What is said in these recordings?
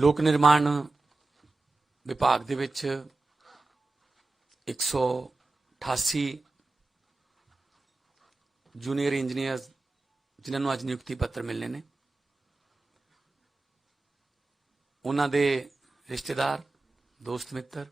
ਲੋਕ ਨਿਰਮਾਣ ਵਿਭਾਗ ਦੇ ਵਿੱਚ 188 ਜੂਨੀਅਰ ਇੰਜੀਨੀਅਰਸ ਜਿਨ੍ਹਾਂ ਨੂੰ ਅੱਜ ਨਿਯੁਕਤੀ ਪੱਤਰ ਮਿਲਨੇ ਨੇ। ਉਹਨਾਂ ਦੇ ਰਿਸ਼ਤੇਦਾਰ, ਦੋਸਤ ਮਿੱਤਰ,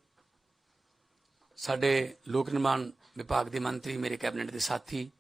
ਸਾਡੇ ਲੋਕ ਨਿਰਮਾਣ ਵਿਭਾਗ ਦੇ ਮੰਤਰੀ, ਮੇਰੇ ਕੈਬਨਿਟ ਦੇ ਸਾਥੀ,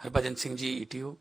ਹਰਭਜਨ ਸਿੰਘ ਜੀ ਈਟੀਓ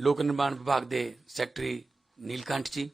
ਲੋਕ ਨਿਰਮਾਣ ਵਿਭਾਗ ਦੇ ਸੈਕਟਰੀ, ਨੀਲਕੰਠ ਜੀ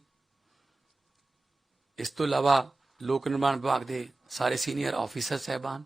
ਇਸ ਤੋਂ ਇਲਾਵਾ ਲੋਕ ਨਿਰਮਾਣ ਵਿਭਾਗ ਦੇ ਸਾਰੇ ਸੀਨੀਅਰ ਆਫੀਸਰ ਸਹਿਬਾਨ,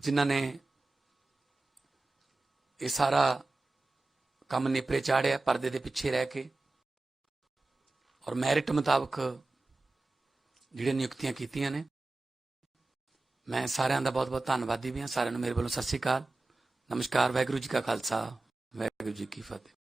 ਜਿਨ੍ਹਾਂ ਨੇ ਇਹ ਸਾਰਾ ਕੰਮ ਨਿਪਰੇ ਚਾੜਿਆ, ਪਰਦੇ ਦੇ ਪਿੱਛੇ ਰਹਿ ਕੇ ਔਰ ਮੈਰਿਟ ਮੁਤਾਬਕ ਜਿਹੜੇ ਨਿਯੁਕਤੀਆਂ ਕੀਤੀਆਂ ਨੇ। ਮੈਂ ਸਾਰਿਆਂ ਦਾ ਬਹੁਤ-ਬਹੁਤ ਧੰਨਵਾਦੀ ਵੀ ਹਾਂ। ਸਾਰਿਆਂ ਨੂੰ ਮੇਰੇ ਵੱਲੋਂ ਸਤਿ ਸ੍ਰੀ ਅਕਾਲ। ਨਮਸਕਾਰ, ਵਾਹਿਗੁਰੂ ਜੀ ਕਾ ਖਾਲਸਾ, ਵਾਹਿਗੁਰੂ ਜੀ ਕੀ ਫਤਿਹ।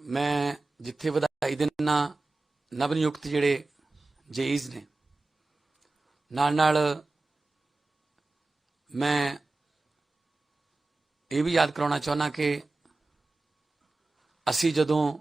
ਮੈਂ ਜਿੱਥੇ ਵਧਾਈ ਦੇਣਾ ਨਵ ਨਿਯੁਕਤ ਜਿਹੜੇ ਜੇਈਜ਼ ਨੇ। ਨਾਲ ਨਾਲ ਮੈਂ ਇਹ ਵੀ ਯਾਦ ਕਰਾਉਣਾ ਚਾਹੁੰਦਾ ਕਿ ਅਸੀਂ ਜਦੋਂ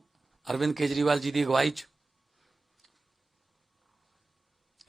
ਅਰਵਿੰਦ ਕੇਜਰੀਵਾਲ ਜੀ ਦੀ ਅਗਵਾਈ 'ਚ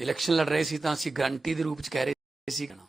ਇਲੈਕਸ਼ਨ ਲੜ ਰਹੇ ਸੀ ਤਾਂ ਅਸੀਂ ਗਰੰਟੀ ਦੇ ਰੂਪ 'ਚ ਕਹਿ ਰਹੇ ਸੀ ਕਹਣਾ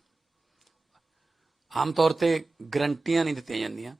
ਆਮ ਤੌਰ ਤੇ ਗਰੰਟੀਆਂ ਨਹੀਂ ਦਿੱਤੀਆਂ ਜਾਂਦੀਆਂ।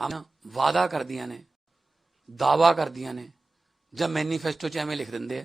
ਆਮ ਵਾਅਦਾ ਕਰਦੀਆਂ ਨੇ ਦਾਵਾ ਕਰਦੀਆਂ ਨੇ। ਜਾਂ ਮੈਨੀਫੈਸਟੋ 'ਚ ਐਵੇਂ ਲਿਖ ਦਿੰਦੇ ਆ।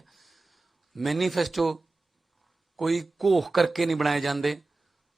ਮੈਨੀਫੈਸਟੋ ਕੋਈ ਘੋਖ ਕਰਕੇ ਨਹੀਂ ਬਣਾਏ ਜਾਂਦੇ।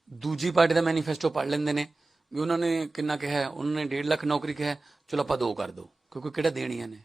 ਦੂਜੀ ਪਾਰਟੀ ਦਾ ਮੈਨੀਫੈਸਟੋ ਪੜ ਲੈਂਦੇ ਨੇ ਵੀ ਉਹਨਾਂ ਨੇ ਕਿੰਨਾ ਕਿਹਾ ਉਹਨਾਂ ਨੇ 1.5 ਲੱਖ ਨੌਕਰੀ ਕਿਹਾ ਚਲੋ ਆਪਾਂ ਦੋ ਕਰ ਦੋ, ਕਿਉਂਕਿ ਕਿਹੜਾ ਦੇਣੀਆਂ ਨੇ।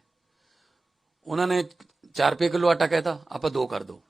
ਉਹਨਾਂ ਨੇ 4 ਰੁਪਏ ਕਿਲੋ ਆਟਾ ਕਹਿਤਾ, ਆਪਾਂ ਦੋ ਕਰ ਦੋ।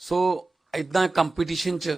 ਸੋ ਇਦਾਂ ਕੰਪੀਟੀਸ਼ਨ ਚ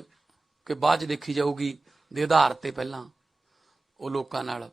ਕਿ ਬਾਅਦ ਚ ਦੇਖੀ ਜਾਊਗੀ ਦੇ ਆਧਾਰ ਤੇ ਪਹਿਲਾਂ ਉਹ ਲੋਕਾਂ ਨਾਲ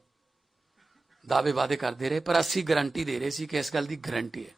ਦਾਅਵੇ ਵਾਅਦੇ ਕਰਦੇ ਰਹੇ, ਪਰ ਅਸੀਂ ਗਾਰੰਟੀ ਦੇ ਰਹੇ ਸੀ ਕਿ ਇਸ ਗੱਲ ਦੀ ਗਾਰੰਟੀ ਹੈ।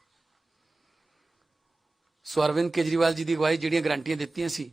ਸੋ ਅਰਵਿੰਦ ਕੇਜਰੀਵਾਲ ਜੀ ਦੀ ਅਗਵਾਈ ਜਿਹੜੀਆਂ ਗਾਰੰਟੀਆਂ ਦਿੱਤੀਆਂ ਸੀ,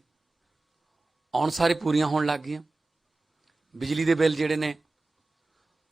ਆਉਣ ਸਾਰੇ ਪੂਰੀਆਂ ਹੋਣ ਲੱਗ ਗਈਆਂ। ਬਿਜਲੀ ਦੇ ਬਿੱਲ ਜਿਹੜੇ ਨੇ,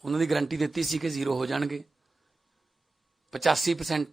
ਉਹਨਾਂ ਦੀ ਗਾਰੰਟੀ ਦਿੱਤੀ ਸੀ ਕਿ ਜ਼ੀਰੋ ਹੋ ਜਾਣਗੇ। 85%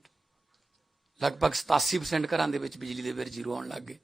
ਲਗਭਗ 87% ਘਰਾਂ ਦੇ ਵਿੱਚ ਬਿਜਲੀ ਦੇ ਬਿੱਲ ਜ਼ੀਰੋ ਆਉਣ ਲੱਗ ਗਏ।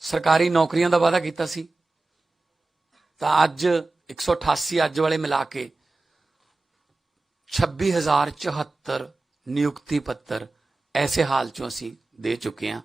ਸਰਕਾਰੀ ਨੌਕਰੀਆਂ ਦਾ ਵਾਅਦਾ ਕੀਤਾ ਸੀ। ਤਾਂ ਅੱਜ 188 ਅੱਜ ਵਾਲੇ ਮਿਲਾ ਕੇ 26074 ਨਿਯੁਕਤੀ ਪੱਤਰ ਐਸੇ ਹਾਲ ਚੋਂ ਅਸੀਂ ਦੇ ਚੁੱਕੇ ਹਾਂ,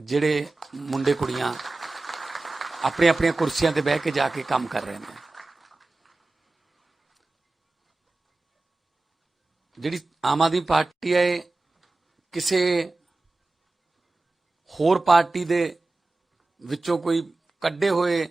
ਜਿਹੜੇ ਮੁੰਡੇ ਕੁੜੀਆਂ ਆਪਣੀਆਂ ਆਪਣੀਆਂ ਕੁਰਸੀਆਂ ਤੇ ਬਹਿ ਕੇ ਜਾ ਕੇ ਕੰਮ ਕਰ ਰਹੇ ਨੇ। ਜਿਹੜੀ ਆਮ ਆਦਮੀ ਪਾਰਟੀ ਹੈ ਕਿਸੇ ਹੋਰ ਪਾਰਟੀ ਦੇ ਵਿੱਚੋਂ ਕੋਈ ਕੱਢੇ ਹੋਏ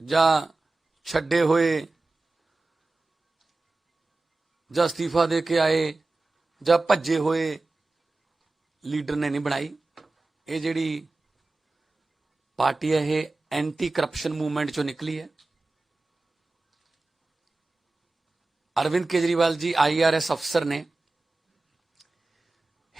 ਜਾਂ ਛੱਡੇ ਹੋਏ ਜਾਂ ਅਸਤੀਫਾ ਦੇ ਕੇ ਆਏ ਜਾਂ ਭੱਜੇ ਹੋਏ ਲੀਡਰ ਨੇ ਨਹੀਂ ਬਣਾਈ। ਇਹ ਜਿਹੜੀ ਪਾਰਟੀ ਹੈ, ਇਹ ਐਂਟੀ ਕਰਪਸ਼ਨ ਮੂਵਮੈਂਟ ਚੋਂ ਨਿਕਲੀ ਹੈ। ਅਰਵਿੰਦ ਕੇਜਰੀਵਾਲ ਜੀ ਆਈਆਰਐਸ ਅਫਸਰ ਨੇ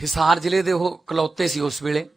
ਹਿਸਾਰ ਜ਼ਿਲ੍ਹੇ ਦੇ ਉਹ ਕਲੌਤੇ ਸੀ ਉਸ ਵੇਲੇ।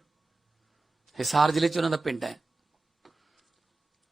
ਹਿਸਾਰ ਜ਼ਿਲ੍ਹੇ 'ਚ ਉਹਨਾਂ ਦਾ ਪਿੰਡ ਹੈ।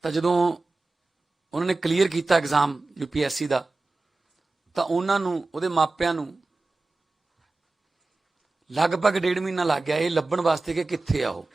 ਤਾਂ ਜਦੋਂ ਉਹਨਾਂ ਨੇ ਕਲੀਅਰ ਕੀਤਾ ਐਗਜ਼ਾਮ ਯੂਪੀਐਸਸੀ ਦਾ ਤਾਂ ਉਹਨਾਂ ਨੂੰ, ਉਹਦੇ ਮਾਪਿਆਂ ਨੂੰ ਲਗਭਗ ਡੇਢ ਮਹੀਨਾ ਲੱਗ ਗਿਆ ਇਹ ਲੱਭਣ ਵਾਸਤੇ ਕਿ ਕਿੱਥੇ ਆ ਉਹ।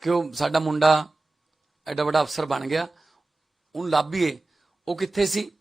ਕਿ ਉਹ ਸਾਡਾ ਮੁੰਡਾ ਐਡਾ ਵੱਡਾ ਅਫਸਰ ਬਣ ਗਿਆ, ਉਹਨੂੰ ਲੱਭੀਏ, ਉਹ ਕਿੱਥੇ ਸੀ?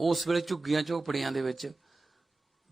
ਉਸ ਵੇਲੇ ਝੁੱਗੀਆਂ ਝੋਪੜੀਆਂ ਦੇ ਵਿੱਚ,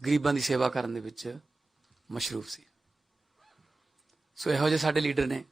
ਗਰੀਬਾਂ ਦੀ ਸੇਵਾ ਕਰਨ ਦੇ ਵਿੱਚ ਮਸ਼ਰੂਫ ਸੀ। ਸੋ ਇਹੋ ਜਿਹੇ ਸਾਡੇ ਲੀਡਰ ਨੇ,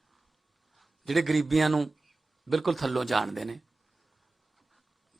ਜਿਹੜੇ ਗਰੀਬੀਆਂ ਨੂੰ ਬਿਲਕੁਲ ਥੱਲੋਂ ਜਾਣਦੇ ਨੇ।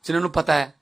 ਜਿਨ੍ਹਾਂ ਨੂੰ ਪਤਾ ਹੈ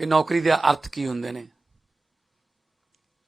ਕਿ ਨੌਕਰੀ ਦੇ ਅਰਥ ਕੀ ਹੁੰਦੇ ਨੇ?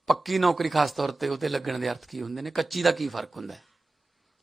ਪੱਕੀ ਨੌਕਰੀ ਖਾਸ ਤੌਰ ਤੇ ਉਤੇ ਲੱਗਣ ਦੇ ਅਰਥ ਕੀ ਹੁੰਦੇ ਨੇ? ਕੱਚੀ ਦਾ ਕੀ ਫ਼ਰਕ ਹੁੰਦਾ ਹੈ?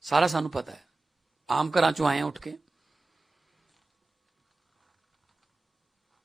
ਸਾਰਾ ਸਾਨੂੰ ਪਤਾ ਹੈ। ਆਮ ਘਰਾਂ ਚੋਂ ਆਏ ਆ ਉੱਠ ਕੇ।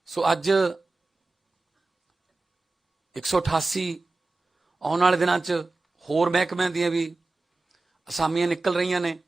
ਸੋ ਅੱਜ 188 ਆਉਣ ਵਾਲੇ ਦਿਨਾਂ 'ਚ ਹੋਰ ਮਹਿਕਮਿਆਂ ਦੀਆਂ ਵੀ ਅਸਾਮੀਆਂ ਨਿਕਲ ਰਹੀਆਂ ਨੇ।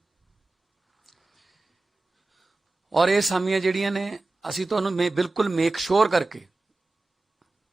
ਔਰ ਇਹ ਅਸਾਮੀਆਂ ਜਿਹੜੀਆਂ ਨੇ, ਅਸੀਂ ਤੁਹਾਨੂੰ ਮੇ- ਬਿਲਕੁਲ ਮੇਕ ਸ਼ੋਰ ਕਰਕੇ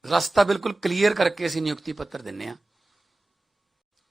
ਰਸਤਾ ਬਿਲਕੁਲ ਕਲੀਅਰ ਕਰਕੇ ਅਸੀਂ ਨਿਯੁਕਤੀ ਪੱਤਰ ਦਿੰਨੇ ਆ।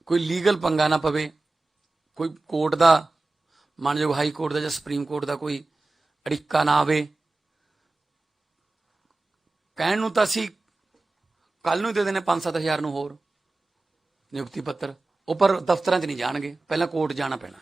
ਕੋਈ ਲੀਗਲ ਪੰਗਾ ਨਾ ਪਵੇ, ਕੋਈ ਕੋਰਟ ਦਾ, ਮਾਨਯੋਗ ਹਾਈ ਕੋਰਟ ਦਾ ਜਾਂ ਸੁਪਰੀਮ ਕੋਰਟ ਦਾ ਕੋਈ ਅੜਿੱਕਾ ਨਾ ਆਵੇ। ਕਹਿਣ ਨੂੰ ਤਾਂ ਅਸੀਂ ਕੱਲ ਨੂੰ ਹੀ ਦੇ ਦੇਣੇ 5-7000 ਨੂੰ ਹੋਰ ਨਿਯੁਕਤੀ ਪੱਤਰ। ਉਹ ਪਰ ਦਫ਼ਤਰਾਂ 'ਚ ਨਹੀਂ ਜਾਣਗੇ, ਪਹਿਲਾਂ ਕੋਰਟ ਜਾਣਾ ਪੈਣਾ।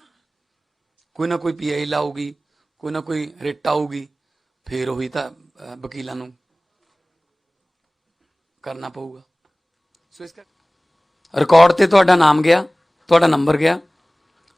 ਕੋਈ ਨਾ ਕੋਈ ਪੀਆਈ ਲਾਊਗੀ, ਕੋਈ ਨਾ ਕੋਈ ਰਿਟ ਆਊਗੀ, ਫੇਰ ਉਹੀ ਤਾਂ ਵਕੀਲਾਂ ਨੂੰ ਕਰਨਾ ਪਊਗਾ। ਸੋ ਇਸ ਕਰਕੇ ਰਿਕਾਰਡ ਤੇ ਤੁਹਾਡਾ ਨਾਮ ਗਿਆ, ਤੁਹਾਡਾ ਨੰਬਰ ਗਿਆ।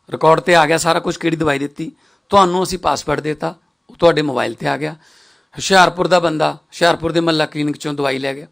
ਰਿਕਾਰਡ ਤੇ ਆ ਗਿਆ, ਸਾਰਾ ਕੁਝ ਕਿਹੜੀ ਦਵਾਈ ਦਿੱਤੀ? ਤੁਹਾਨੂੰ ਅਸੀਂ ਪਾਸਵਰਡ ਦਿੱਤਾ, ਉਹ ਤੁਹਾਡੇ ਮੋਬਾਈਲ ਤੇ ਆ ਗਿਆ। ਹੁਸ਼ਿਆਰਪੁਰ ਦਾ ਬੰਦਾ, ਹੁਸ਼ਿਆਰਪੁਰ ਦੇ ਮੱਲਾ ਕਲੀਨਿਕ ਚੋਂ ਦਵਾਈ ਲੈ ਗਿਆ।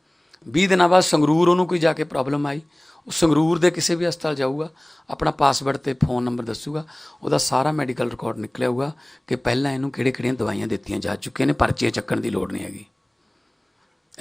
20 ਦਿਨਾਂ ਬਾਅਦ ਸੰਗਰੂਰ ਉਹਨੂੰ ਕੋਈ ਜਾ ਕੇ ਪ੍ਰੋਬਲਮ ਆਈ। ਉਹ ਸੰਗਰੂਰ ਦੇ ਕਿਸੇ ਵੀ ਹਸਪਤਾਲ ਜਾਊਗਾ, ਆਪਣਾ ਪਾਸਵਰਡ ਤੇ ਫੋਨ ਨੰਬਰ ਦੱਸੂਗਾ। ਉਹਦਾ ਸਾਰਾ ਮੈਡੀਕਲ ਰਿਕਾਰਡ ਨਿਕਲਿਆ ਹੋਊਗਾ ਕਿ ਪਹਿਲਾਂ ਇਹਨੂੰ ਕਿਹੜੇ-ਕਿਹੜੀਆਂ ਦਵਾਈਆਂ ਦਿੱਤੀਆਂ ਜਾ ਚੁੱਕੀਆਂ ਨੇ, ਪਰਚੀਆਂ ਚੱਕਣ ਦੀ ਲੋੜ ਨਹੀਂ ਹੈਗੀ।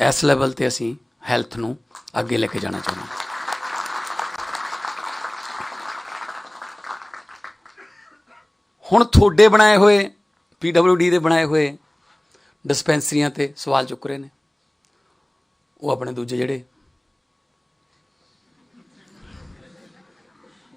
ਇਸ ਲੈਵਲ ਤੇ ਅਸੀਂ ਹੈਲਥ ਨੂੰ ਅੱਗੇ ਲੈ ਕੇ ਜਾਣਾ ਚਾਹੁੰਦਾ। ਹਾਂ ਹੁਣ ਤੁਹਾਡੇ ਬਣਾਏ ਹੋਏ ਪੀਡਬਲਯੂਡੀ ਦੇ ਬਣਾਏ ਹੋਏ ਡਿਸਪੈਂਸਰੀਆਂ ਤੇ ਸਵਾਲ ਚੁੱਕ ਰਹੇ ਨੇ। ਉਹ ਆਪਣੇ ਦੂਜੇ ਜਿਹੜੇ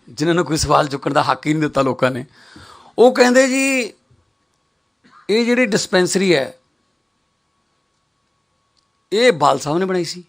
ਜਿਨ੍ਹਾਂ ਨੂੰ ਕੋਈ ਸਵਾਲ ਚੁੱਕਣ ਦਾ ਹੱਕ ਹੀ ਨਹੀਂ ਦਿੱਤਾ ਲੋਕਾਂ ਨੇ। ਉਹ ਕਹਿੰਦੇ ਜੀ, ਇਹ ਜਿਹੜੀ ਡਿਸਪੈਂਸਰੀ ਹੈ, ਇਹ ਬਾਲ ਸਾਹਿਬ ਨੇ ਬਣਾਈ ਸੀ।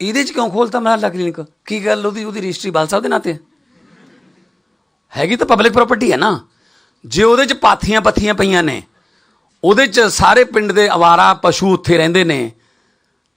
ਇਹਦੇ ਚ ਕਿਉਂ ਖੋਲਤਾ ਮਹੱਲਾ ਕਲੀਨਿਕ ਕੀ ਗੱਲ ਉਹਦੀ ਉਹਦੀ ਰਜਿਸਟਰੀ ਬਾਲ ਸਾਹਿਬ ਦੇ ਨਾਂ ਤੇ? ਹੈਗੀ ਤਾਂ ਪਬਲਿਕ ਪ੍ਰਾਪਰਟੀ ਹੈ ਨਾ। ਜੇ ਉਹਦੇ ਚ ਪਾਥੀਆਂ ਪੱਥੀਆਂ ਪਈਆਂ ਨੇ, ਉਹਦੇ ਚ ਸਾਰੇ ਪਿੰਡ ਦੇ ਆਵਾਰਾ ਪਸ਼ੂ ਉੱਥੇ ਰਹਿੰਦੇ ਨੇ,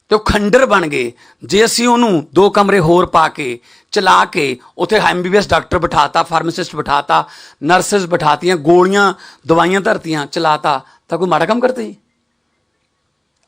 ਤੇ ਉਹ ਖੰਡਰ ਬਣ ਗਏ। ਜੇ ਅਸੀਂ ਉਹਨੂੰ ਦੋ ਕਮਰੇ ਹੋਰ ਪਾ ਕੇ, ਚਲਾ ਕੇ, ਉੱਥੇ ਐਮਬੀਬੀਐਸ ਡਾਕਟਰ ਬਿਠਾਤਾ ਫਾਰਮਾਸਿਸਟ ਬਿਠਾਤਾ ਨਰਸਸ ਬਿਠਾਤੀਆਂ, ਗੋਲੀਆਂ, ਦਵਾਈਆਂ ਧਰਤੀਆਂ, ਚਲਾਤਾ, ਤਾਂ ਕੋਈ ਮਾੜਾ ਕੰਮ ਕਰਤੇ ਜੀ?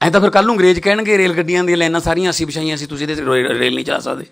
ਐ ਤਾਂ ਫਿਰ ਕੱਲ ਨੂੰ ਅੰਗਰੇਜ਼ ਕਹਿਣਗੇ, ਰੇਲ ਗੱਡੀਆਂ ਦੀਆਂ ਲਾਈਨਾਂ ਸਾਰੀਆਂ ਅਸੀਂ ਵਿਛਾਈਆਂ ਸੀ, ਤੁਸੀਂ ਇਹਦੇ ਤੇ ਰੇਲ ਰੇਲ ਨਹੀਂ ਚਲਾ ਸਕਦੇ।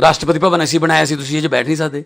ਰਾਸ਼ਟਰਪਤੀ ਭਵਨ ਅਸੀਂ ਬਣਾਇਆ ਸੀ, ਤੁਸੀਂ ਇਹ 'ਚ ਬੈਠ ਨਹੀਂ ਸਕਦੇ।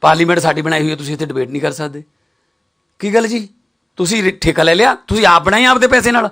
ਪਾਰਲੀਮੈਂਟ ਸਾਡੀ ਬਣਾਈ ਹੋਈ ਹੈ, ਤੁਸੀਂ ਇੱਥੇ ਡਿਬੇਟ ਨਹੀਂ ਕਰ ਸਕਦੇ। ਕੀ ਗੱਲ ਜੀ? ਤੁਸੀਂ ਠੇਕਾ ਲੈ ਲਿਆ, ਤੁਸੀਂ ਆਪ ਬਣਾਏ ਆਪਦੇ ਪੈਸੇ ਨਾਲ।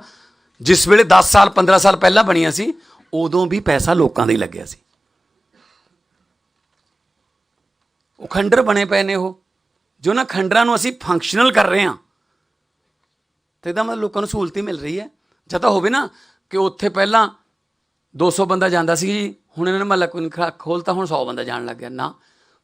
ਜਿਸ ਵੇਲੇ 10 ਸਾਲ 15 ਸਾਲ ਪਹਿਲਾਂ ਬਣੀਆਂ ਸੀ, ਉਦੋਂ ਵੀ ਪੈਸਾ ਲੋਕਾਂ ਦਾ ਹੀ ਲੱਗਿਆ ਸੀ। ਉਹ ਖੰਡਰ ਬਣੇ ਪਏ ਨੇ ਉਹ, ਜੋ ਨਾ ਖੰਡਰਾਂ ਨੂੰ ਅਸੀਂ ਫੰਕਸ਼ਨਲ ਕਰ ਰਹੇ ਹਾਂ। ਤੇ ਇਹਦਾ ਮਤਲਬ ਲੋਕਾਂ ਨੂੰ ਸਹੂਲਤ ਹੀ ਮਿਲ ਰਹੀ ਹੈ। ਜਾਂ ਤਾਂ ਹੋਵੇ ਨਾ ਕਿ ਉੱਥੇ ਪਹਿਲਾਂ 200 ਬੰਦਾ ਜਾਂਦਾ ਸੀ ਜੀ, ਹੁਣ ਇਹਨਾਂ ਨੇ ਮਹੱਲਾ ਕੋਈ ਖੋਲਤਾ ਹੁਣ 100 ਬੰਦਾ ਜਾਣ ਲੱਗ ਗਿਆ। ਨਾ,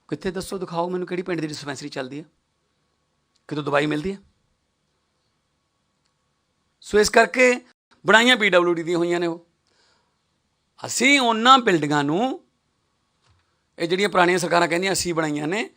ਕਿੱਥੇ ਦੱਸੋ, ਦਿਖਾਓ ਮੈਨੂੰ ਕਿਹੜੀ ਪਿੰਡ ਦੀ ਡਿਸਪੈਂਸਰੀ ਚੱਲਦੀ ਹੈ? ਕਿਤੋਂ ਦਵਾਈ ਮਿਲਦੀ ਹੈ? ਸੋ ਇਸ ਕਰਕੇ ਬਣਾਈਆਂ ਪੀਡਬਲਯੂਡੀ ਦੀਆਂ ਹੋਈਆਂ ਨੇ ਉਹ। ਅਸੀਂ ਉਹਨਾਂ ਬਿਲਡਿੰਗਾਂ ਨੂੰ, ਇਹ ਜਿਹੜੀਆਂ ਪੁਰਾਣੀਆਂ ਸਰਕਾਰਾਂ ਕਹਿੰਦੀਆਂ, ਅਸੀਂ ਬਣਾਈਆਂ ਨੇ,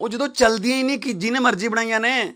ਉਹ ਜਦੋਂ ਚੱਲਦੀਆਂ ਹੀ ਨਹੀਂ ਕਿ ਜਿਹਨੇ ਮਰਜ਼ੀ ਬਣਾਈਆਂ ਨੇ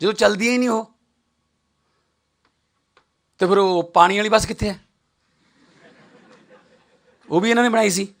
ਜਦੋਂ ਚਲਦੀਆਂ ਹੀ ਨਹੀਂ ਉਹ, ਤੇ ਫਿਰ ਉਹ ਪਾਣੀ ਵਾਲੀ ਬੱਸ ਕਿੱਥੇ ਹੈ? ਉਹ ਵੀ ਇਹਨਾਂ ਨੇ ਬਣਾਈ ਸੀ।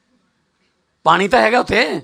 ਪਾਣੀ ਤਾਂ ਹੈਗਾ ਉੱਥੇ।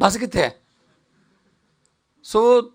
ਬੱਸ ਕਿੱਥੇ ਹੈ? ਸੋ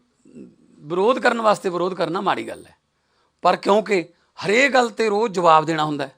ਵਿਰੋਧ ਕਰਨ ਵਾਸਤੇ ਵਿਰੋਧ ਕਰਨਾ ਮਾੜੀ ਗੱਲ ਹੈ। ਪਰ ਕਿਉਂਕਿ ਹਰੇਕ ਗੱਲ ਤੇ ਰੋਜ਼ ਜਵਾਬ ਦੇਣਾ ਹੁੰਦਾ ਹੈ।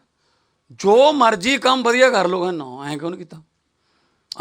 ਜੋ ਮਰਜ਼ੀ ਕੰਮ ਵਧੀਆ ਕਰ ਲੋਗਾ ਨਾ, ਐਂ ਕਿਉਂ ਨਹੀਂ ਕੀਤਾ?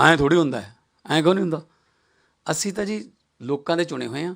ਐਂ ਥੋੜੀ ਹੁੰਦਾ ਐਂ ਕਿਉਂ ਨਹੀਂ ਹੁੰਦਾ? ਅਸੀਂ ਤਾਂ ਜੀ ਲੋਕਾਂ ਦੇ ਚੁਣੇ ਹੋਏ ਆ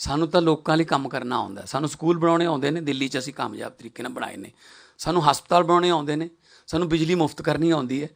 ਸਾਨੂੰ ਤਾਂ ਲੋਕਾਂ ਲਈ ਕੰਮ ਕਰਨਾ ਆਉਂਦਾ ਸਾਨੂੰ ਸਕੂਲ ਬਣਾਉਣੇ ਆਉਂਦੇ ਨੇ, ਦਿੱਲੀ 'ਚ ਅਸੀਂ ਕਾਮਯਾਬ ਤਰੀਕੇ ਨਾਲ ਬਣਾਏ ਨੇ। ਸਾਨੂੰ ਹਸਪਤਾਲ ਬਣਾਉਣੇ ਆਉਂਦੇ ਨੇ, ਸਾਨੂੰ ਬਿਜਲੀ ਮੁਫਤ ਕਰਨੀ ਆਉਂਦੀ ਹੈ।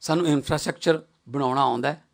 ਸਾਨੂੰ ਇਨਫਰਾਸਟ੍ਰਕਚਰ ਬਣਾਉਣਾ ਆਉਂਦਾ ਹੈ।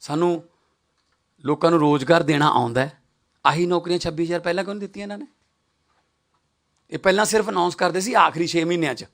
ਸਾਨੂੰ ਲੋਕਾਂ ਨੂੰ ਰੋਜ਼ਗਾਰ ਦੇਣਾ ਆਉਂਦਾ ਹੈ। ਆਹੀ ਨੌਕਰੀਆਂ 26000 ਪਹਿਲਾਂ ਕਿਉਂ ਨਹੀਂ ਦਿੱਤੀਆਂ ਇਹਨਾਂ ਨੇ? ਇਹ ਪਹਿਲਾਂ ਸਿਰਫ ਅਨਾਉਂਸ ਕਰਦੇ ਸੀ ਆਖਰੀ 6 ਮਹੀਨਿਆਂ 'ਚ।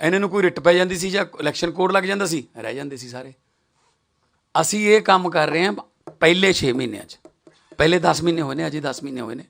ਇਹਨਾਂ ਨੂੰ ਕੋਈ ਰਿਟ ਪੈ ਜਾਂਦੀ ਸੀ ਜਾਂ ਇਲੈਕਸ਼ਨ ਕੋਡ ਲੱਗ ਜਾਂਦਾ ਸੀ? ਰਹਿ ਜਾਂਦੇ ਸੀ ਸਾਰੇ। ਅਸੀਂ ਇਹ ਕੰਮ ਕਰ ਰਹੇ ਹਾਂ ਪਹਿਲੇ 6 ਮਹੀਨਿਆਂ 'ਚ। ਪਹਿਲੇ 10 ਮਹੀਨੇ ਹੋਏ ਨੇ, ਅਜੇ 10 ਮਹੀਨੇ ਹੋਏ ਨੇ।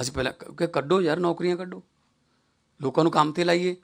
ਅਸੀਂ ਪਹਿਲਾਂ ਕ- ਕਿ ਕੱਢੋ ਯਾਰ, ਨੌਕਰੀਆਂ ਕੱਢੋ। ਲੋਕਾਂ ਨੂੰ ਕੰਮ ਤੇ ਲਾਈਏ।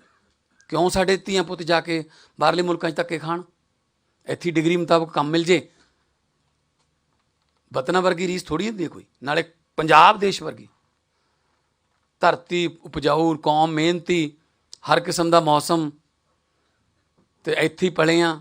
ਕਿਉਂ ਸਾਡੇ ਧੀਆਂ ਪੁੱਤ ਜਾ ਕੇ ਬਾਹਰਲੇ ਮੁਲਕਾਂ 'ਚ ਧੱਕੇ ਖਾਣ? ਇੱਥੇ ਡਿਗਰੀ ਮੁਤਾਬਕ ਕੰਮ ਮਿਲ ਜੇ। ਵਤਨਾਂ ਵਰਗੀ ਰੀਸ ਥੋੜੀ ਹੁੰਦੀ ਹੈ ਕੋਈ? ਨਾਲੇ ਪੰਜਾਬ ਦੇਸ਼ ਵਰਗੀ। ਧਰਤੀ, ਉਪਜਾਊ, ਕੌਮ, ਮਿਹਨਤੀ, ਹਰ ਕਿਸਮ ਦਾ ਮੌਸਮ। ਤੇ ਇੱਥੇ ਹੀ ਪਲੇ ਆ।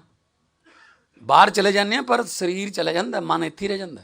ਬਾਹਰ ਚਲੇ ਜਾਂਦੇ ਆ, ਪਰ ਸਰੀਰ ਚਲਾ ਜਾਂਦਾ, ਮਨ ਇੱਥੇ ਰਹਿ ਜਾਂਦਾ।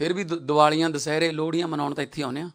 ਫਿਰ ਵੀ ਦ- ਦੀਵਾਲੀਆਂ ਦੁਸਹਿਰੇ ਲੋਹੜੀਆਂ ਮਨਾਉਣ ਤਾਂ ਇੱਥੇ ਆਉਂਦੇ ਆ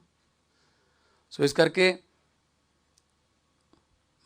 ਸੋ ਇਸ ਕਰਕੇ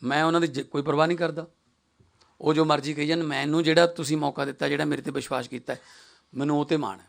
ਮੈਂ ਉਹਨਾਂ ਦੀ ਜ- ਕੋਈ ਪਰਵਾਹ ਨਹੀਂ ਕਰਦਾ। ਉਹ ਜੋ ਮਰਜ਼ੀ ਕਹੀ ਜਾਣ ਮੈਨੂੰ ਜਿਹੜਾ ਤੁਸੀਂ ਮੌਕਾ ਦਿੱਤਾ ਜਿਹੜਾ ਮੇਰੇ ਤੇ ਵਿਸ਼ਵਾਸ ਕੀਤਾ ਹੈ, ਮੈਨੂੰ ਉਹ ਤੇ ਮਾਣ ਹੈ।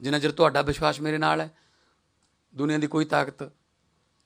ਜਿੰਨਾ ਚਿਰ ਤੁਹਾਡਾ ਵਿਸ਼ਵਾਸ ਮੇਰੇ ਨਾਲ ਹੈ ਦੁਨੀਆ ਦੀ ਕੋਈ ਤਾਕਤ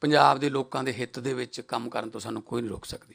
ਪੰਜਾਬ ਦੇ ਲੋਕਾਂ ਦੇ ਹਿੱਤ ਦੇ ਵਿੱਚ ਕੰਮ ਕਰਨ ਤੋਂ ਸਾਨੂੰ ਕੋਈ ਨਹੀਂ ਰੋਕ ਸਕਦੀ।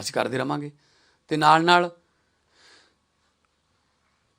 ਅਸੀਂ ਕਰਦੇ ਰਵਾਂਗੇ ਤੇ ਨਾਲ ਨਾਲ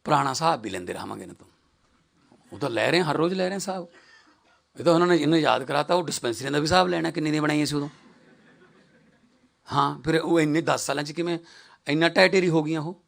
ਪੁਰਾਣਾ ਹਿਸਾਬ ਵੀ ਲੈਂਦੇ ਰਹਾਂਗੇ ਨਾ ਤੋਂ। ਉਹ ਤਾਂ ਲੈ ਰਹੇ ਹਰ ਰੋਜ਼ ਲੈ ਰਹੇ ਹਾਂ ਹਿਸਾਬ। ਇਹ ਤਾਂ ਉਹਨਾਂ ਨੇ ਇਹਨੂੰ ਯਾਦ ਕਰਾਤਾ, ਉਹ ਡਿਸਪੈਂਸਰੀਆਂ ਦਾ ਵੀ ਹਿਸਾਬ ਲੈਣਾ ਕਿੰਨੇ ਦੀਆਂ ਬਣਾਈਆਂ ਸੀ ਉਦੋਂ। ਹਾਂ, ਫਿਰ ਉਹ ਇੰਨੇ 10 ਸਾਲਾਂ 'ਚ ਕਿਵੇਂ, ਇੰਨਾ ਟਾਈਟੇਰੀ ਹੋ ਗਈਆਂ ਉਹ।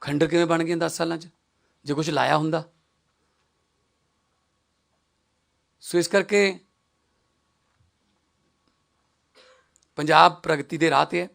ਖੰਡਰ ਕਿਵੇਂ ਬਣ ਗਈਆਂ 10 ਸਾਲਾਂ 'ਚ, ਜੇ ਕੁਝ ਲਾਇਆ ਹੁੰਦਾ। ਸੋ ਇਸ ਕਰਕੇ ਪੰਜਾਬ ਪ੍ਰਗਤੀ ਦੇ ਰਾਹ ਤੇ ਹੈ।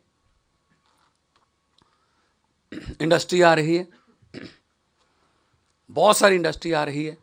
ਇੰਡਸਟਰੀ ਆ ਰਹੀ ਹੈ। ਬਹੁਤ ਸਾਰੀ ਇੰਡਸਟਰੀ ਆ ਰਹੀ ਹੈ।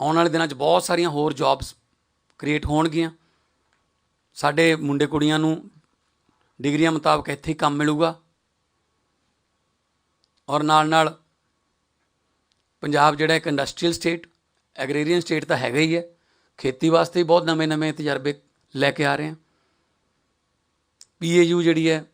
ਆਉਣ ਵਾਲੇ ਦਿਨਾਂ 'ਚ ਬਹੁਤ ਸਾਰੀਆਂ ਹੋਰ ਜੌਬਸ ਕ੍ਰੀਏਟ ਹੋਣਗੀਆਂ। ਸਾਡੇ ਮੁੰਡੇ ਕੁੜੀਆਂ ਨੂੰ ਡਿਗਰੀਆਂ ਮੁਤਾਬਕ ਇੱਥੇ ਹੀ ਕੰਮ ਮਿਲੂਗਾ। ਔਰ ਨਾਲ ਨਾਲ ਪੰਜਾਬ ਜਿਹੜਾ ਇੱਕ ਇੰਡਸਟਰੀਅਲ ਸਟੇਟ, ਐਗਰੀਰੀਅਨ ਸਟੇਟ ਤਾਂ ਹੈਗਾ ਹੀ ਹੈ। ਖੇਤੀ ਵਾਸਤੇ ਵੀ ਬਹੁਤ ਨਵੇਂ-ਨਵੇਂ ਤਜਰਬੇ ਲੈ ਕੇ ਆ ਰਹੇ ਹਾਂ। ਪੀਏਯੂ ਜਿਹੜੀ ਹੈ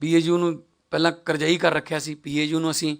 ਪੀਏਯੂ ਨੂੰ ਪਹਿਲਾਂ ਕਰਜਾਈ ਕਰ ਰੱਖਿਆ ਸੀ ਪੀਏਯੂ ਨੂੰ ਅਸੀਂ।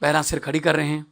ਪੈਰਾਂ ਸਿਰ ਖੜੀ ਕਰ ਰਹੇ ਹਾਂ।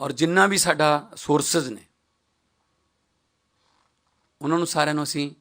ਔਰ ਜਿੰਨਾ ਵੀ ਸਾਡਾ ਸੋਰਸਸ ਨੇ, ਉਹਨਾਂ ਨੂੰ ਸਾਰਿਆਂ ਨੂੰ ਅਸੀਂ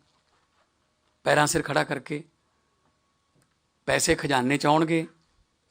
ਪੈਰਾਂ ਸਿਰ ਖੜਾ ਕਰਕੇ ਪੈਸੇ ਖਜ਼ਾਨੇ ਚ ਆਉਣਗੇ,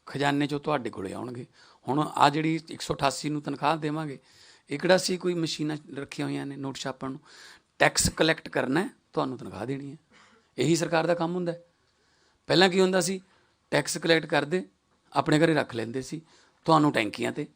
ਖਜ਼ਾਨੇ ਚੋਂ ਤੁਹਾਡੇ ਕੋਲੇ ਆਉਣਗੇ। ਹੁਣ ਆ ਜਿਹੜੀ 188 ਨੂੰ ਤਨਖਾਹ ਦੇਵਾਂਗੇ, ਇਹ ਕਿਹੜਾ ਸੀ? ਕੋਈ ਮਸ਼ੀਨਾਂ ਰੱਖੀਆਂ ਹੋਈਆਂ ਨੇ ਨੋਟ ਛਾਪਣ ਨੂੰ। ਟੈਕਸ ਕਲੈਕਟ ਕਰਨਾ ਤੁਹਾਨੂੰ ਤਨਖਾਹ ਦੇਣੀ ਹੈ। ਇਹੀ ਸਰਕਾਰ ਦਾ ਕੰਮ ਹੁੰਦਾ ਪਹਿਲਾਂ ਕੀ ਹੁੰਦਾ ਸੀ? ਟੈਕਸ ਕਲੈਕਟ ਕਰਦੇ, ਆਪਣੇ ਘਰੇ ਰੱਖ ਲੈਂਦੇ ਸੀ। ਤੁਹਾਨੂੰ ਟੈਂਕੀਆਂ ਤੇ,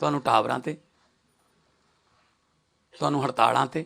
ਤੁਹਾਨੂੰ ਟਾਵਰਾਂ ਤੇ, ਤੁਹਾਨੂੰ ਹੜਤਾਲਾਂ ਤੇ।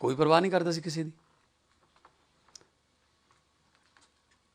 ਕੋਈ ਪਰਵਾਹ ਨਹੀਂ ਕਰਦਾ ਸੀ ਕਿਸੇ ਦੀ।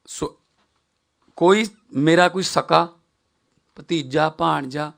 ਸੋ, ਕੋਈ ਮੇਰਾ ਕੋਈ ਸਕਾ, ਭਤੀਜਾ, ਭਾਣਜਾ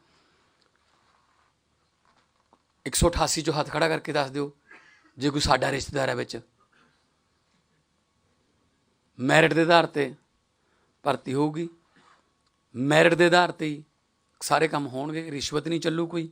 188 ਚੋਂ ਹੱਥ ਖੜਾ ਕਰਕੇ ਦੱਸ ਦਿਓ। ਜੇ ਕੋਈ ਸਾਡਾ ਰਿਸ਼ਤੇਦਾਰ ਹੈ ਵਿੱਚ। ਮੈਰਿਟ ਦੇ ਆਧਾਰ ਤੇ ਭਰਤੀ ਹੋਊਗੀ। ਮੈਰਿਟ ਦੇ ਆਧਾਰ ਤੇ ਹੀ ਸਾਰੇ ਕੰਮ ਹੋਣਗੇ। ਰਿਸ਼ਵਤ ਨਹੀਂ ਚੱਲੂ ਕੋਈ।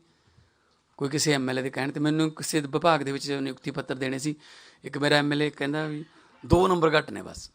ਕੋਈ ਕਿਸੇ ਐਮਐਲਏ ਦੇ ਕਹਿਣ ਤੇ ਮੈਨੂੰ ਕਿਸੇ ਵਿਭਾਗ ਦੇ ਵਿੱਚ ਨਿਯੁਕਤੀ ਪੱਤਰ ਦੇਣੇ ਸੀ। ਇੱਕ ਮੇਰਾ ਐਮਐਲਏ ਕਹਿੰਦਾ ਵੀ ਦੋ ਨੰਬਰ ਘੱਟ ਨੇ ਬਸ।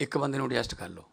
ਇੱਕ ਬੰਦੇ ਨੂੰ ਐਡਜਸਟ ਕਰ ਲਓ।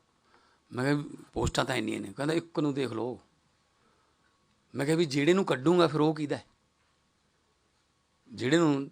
ਮੈਂ ਕਿਹਾ ਵੀ ਪੋਸਟਾਂ ਤਾਂ ਇੰਨੀਆਂ ਨੇ। ਕਹਿੰਦਾ ਇੱਕ ਨੂੰ ਦੇਖ ਲਓ। ਮੈਂ ਕਿਹਾ ਵੀ ਜਿਹੜੇ ਨੂੰ ਕੱਢੂੰਗਾ ਫਿਰ ਉਹ ਕਿਹਦਾ ਹੈ? ਜਿਹੜੇ ਨੂੰ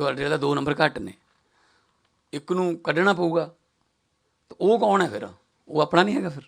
ਤੁਹਾਡੇ ਦਾ ਦੋ ਨੰਬਰ ਘੱਟ ਨੇ। ਇੱਕ ਨੂੰ ਕੱਢਣਾ ਪਊਗਾ, ਤਾਂ ਉਹ ਕੌਣ ਹੈ ਫਿਰ? ਉਹ ਆਪਣਾ ਨਹੀਂ ਹੈਗਾ ਫਿਰ।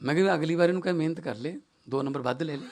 ਮੈਂ ਕਿਹਾ ਵੀ ਅਗਲੀ ਵਾਰ ਇਹਨੂੰ ਕਹੇ ਮਿਹਨਤ ਕਰ ਲੈ, ਦੋ ਨੰਬਰ ਵੱਧ ਲੈ ਲੈ,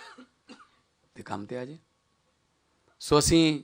ਤੇ ਕੰਮ ਤੇ ਆ ਜੇ। ਸੋ ਅਸੀਂ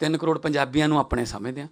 3 ਕਰੋੜ ਪੰਜਾਬੀਆਂ ਨੂੰ ਆਪਣੇ ਸਮਝਦੇ ਹਾਂ।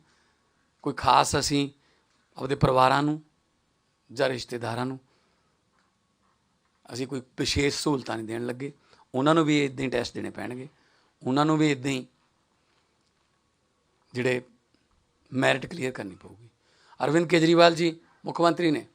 ਕੋਈ ਖਾਸ ਅਸੀਂ ਆਪਦੇ ਪਰਿਵਾਰਾਂ ਨੂੰ ਜਾਂ ਰਿਸ਼ਤੇਦਾਰਾਂ ਨੂੰ ਅਸੀਂ ਕੋਈ ਵਿਸ਼ੇਸ਼ ਸਹੂਲਤਾਂ ਨਹੀਂ ਦੇਣ ਲੱਗੇ। ਉਹਨਾਂ ਨੂੰ ਵੀ ਇਦਾਂ ਹੀ ਟੈਸਟ ਦੇਣੇ ਪੈਣਗੇ। ਉਹਨਾਂ ਨੂੰ ਵੀ ਇਦਾਂ ਹੀ ਜਿਹੜੇ ਮੈਰਿਟ ਕਲੀਅਰ ਕਰਨੀ ਪਊਗੀ। ਅਰਵਿੰਦ ਕੇਜਰੀਵਾਲ ਜੀ, ਮੁੱਖ ਮੰਤਰੀ ਨੇ।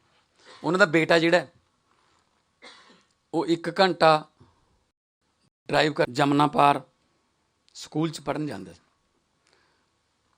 ਉਹਨਾਂ ਦਾ ਬੇਟਾ ਜਿਹੜਾ ਉਹ 1 ਘੰਟਾ ਡਰਾਈਵ ਕਰ ਜਮਨਾ ਪਾਰ ਸਕੂਲ ਚ ਪੜਨ ਜਾਂਦਾ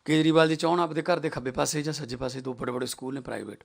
ਕੇਜਰੀਵਾਲ ਜੀ ਚਾਹਣ ਆਪਦੇ ਘਰ ਦੇ ਖੱਬੇ ਪਾਸੇ ਜਾਂ ਸੱਜੇ ਪਾਸੇ ਦੋ ਬੜੇ ਬੜੇ ਸਕੂਲ ਨੇ ਪ੍ਰਾਈਵੇਟ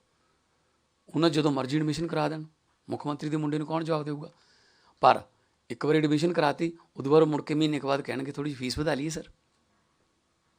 ਉਹਨਾਂ ਜਦੋਂ ਮਰਜ਼ੀ ਐਡਮਿਸ਼ਨ ਕਰਾ ਦੇਣ। ਮੁੱਖ ਮੰਤਰੀ ਦੇ ਮੁੰਡੇ ਨੂੰ ਕੌਣ ਜਵਾਬ ਦੇਊਗਾ? ਪਰ ਇੱਕ ਵਾਰ ਐਡਮਿਸ਼ਨ ਕਰਾਤੀ ਉਦੋਂ ਬਾਅਦ ਉਹ ਮੁੜ ਕੇ ਮਹੀਨੇ ਕੁ ਬਾਅਦ ਕਹਿਣਗੇ ਥੋੜੀ ਫੀਸ ਵਧਾ ਲਈਏ ਸਰ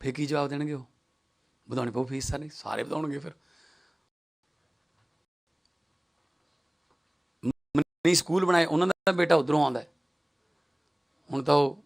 ਫਿਰ ਕੀ ਜਵਾਬ ਦੇਣਗੇ ਉਹ? ਵਧਾਉਣੀ ਪਊ ਫੀਸ ਸਾਰੇ ਸਾਰੇ ਵਧਾਉਣਗੇ ਫਿਰ। ਨਹੀਂ ਸਕੂਲ ਬਣਾਏ, ਉਹਨਾਂ ਦਾ ਬੇਟਾ ਉਧਰੋਂ ਆਉਂਦਾ ਹੁਣ ਤਾਂ ਉਹ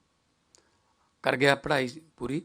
ਕਰ ਗਿਆ ਪੜ੍ਹਾਈ ਪੂਰੀ।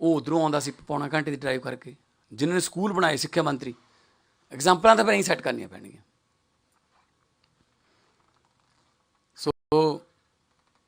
ਉਹ ਉਧਰੋਂ ਆਉਂਦਾ ਸੀ ਪੌਣਾ ਘੰਟੇ ਦੀ ਡਰਾਈਵ ਕਰਕੇ। ਜਿਨ੍ਹਾਂ ਨੇ ਸਕੂਲ ਬਣਾਏ ਸਿੱਖਿਆ ਮੰਤਰੀ, ਐਗਜ਼ਾਮਪਲਾਂ ਤਾਂ ਫਿਰ ਅਸੀਂ ਸੈੱਟ ਕਰਨੀਆਂ ਪੈਣਗੀਆਂ। ਸੋ,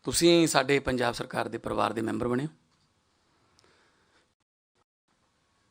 ਤੁਸੀਂ ਸਾਡੇ ਪੰਜਾਬ ਸਰਕਾਰ ਦੇ ਪਰਿਵਾਰ ਦੇ ਮੈਂਬਰ ਬਣੇ ਹੋ।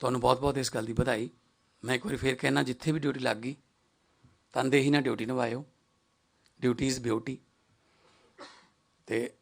ਤੁਹਾਨੂੰ ਬਹੁਤ-ਬਹੁਤ ਇਸ ਗੱਲ ਦੀ ਵਧਾਈ। ਮੈਂ ਇੱਕ ਵਾਰੀ ਫੇਰ ਕਹਿਣਾ, ਜਿੱਥੇ ਵੀ ਡਿਊਟੀ ਲੱਗ ਗਈ, ਤਨਦੇਹੀ ਨਾਲ ਡਿਊਟੀ ਨਿਭਾਇਓ। ਡਿਊਟੀ ਇਜ਼ ਬਿਊਟੀ ਤੇ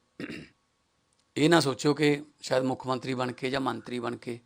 ਇਹ ਨਾ ਸੋਚਿਓ ਕਿ ਸ਼ਾਇਦ ਮੁੱਖ ਮੰਤਰੀ ਬਣ ਕੇ ਜਾਂ ਮੰਤਰੀ ਬਣ ਕੇ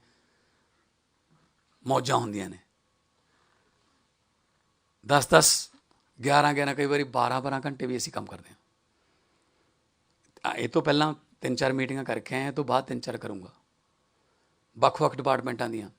ਮੌਜਾਂ ਹੁੰਦੀਆਂ ਨੇ। 10-10 11-11 ਕਈ ਵਾਰੀ 12-12 ਘੰਟੇ ਵੀ ਅਸੀਂ ਕੰਮ ਕਰਦੇ ਹਾਂ। ਇਹ ਤੋਂ ਪਹਿਲਾਂ ਤਿੰਨ ਚਾਰ ਮੀਟਿੰਗਾਂ ਕਰਕੇ ਆਏ ਇਹ ਤੋਂ ਬਾਅਦ ਤਿੰਨ ਚਾਰ ਕਰੂੰਗਾ। ਵੱਖ-ਵੱਖ ਡਿਪਾਰਟਮੈਂਟਾਂ ਦੀਆਂ।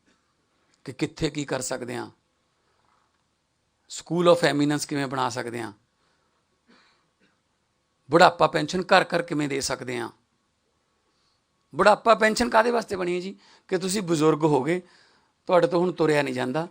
ਕਿ ਕਿੱਥੇ ਕੀ ਕਰ ਸਕਦੇ ਹਾਂ ਸਕੂਲ ਆਫ ਐਮੀਨੈਂਸ ਕਿਵੇਂ ਬਣਾ ਸਕਦੇ ਹਾਂ ਬੁਢਾਪਾ ਪੈਨਸ਼ਨ ਘਰ ਘਰ ਕਿਵੇਂ ਦੇ ਸਕਦੇ ਹਾਂ ਬੁਢਾਪਾ ਪੈਨਸ਼ਨ ਕਾਦੇ ਵਾਸਤੇ ਬਣੀ ਹੈ ਜੀ? ਕਿ ਤੁਸੀਂ ਬਜ਼ੁਰਗ ਹੋ ਗਏ ਤੁਹਾਡੇ ਤੋਂ ਹੁਣ ਤੁਰਿਆ ਨਹੀਂ ਜਾਂਦਾ।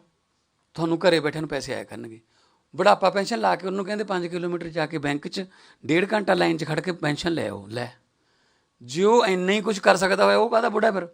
ਤੁਹਾਨੂੰ ਘਰੇ ਬੈਠੇ ਨੂੰ ਪੈਸੇ ਆਇਆ ਕਰਨਗੇ। ਬੁਢਾਪਾ ਪੈਨਸ਼ਨ ਲਾ ਕੇ ਉਹਨੂੰ ਕਹਿੰਦੇ 5 ਕਿਲੋਮੀਟਰ ਜਾ ਕੇ ਬੈਂਕ 'ਚ, ਡੇਢ ਘੰਟਾ ਲਾਈਨ 'ਚ ਖੜ ਕੇ ਪੈਨਸ਼ਨ ਲੈ ਆਓ, ਲੈ। ਜੇ ਉਹ ਇੰਨਾ ਹੀ ਕੁਝ ਕਰ ਸਕਦਾ ਹੋਇਆ, ਉਹ ਕਾਹਦਾ ਬੁੱਢਾ ਫਿਰ?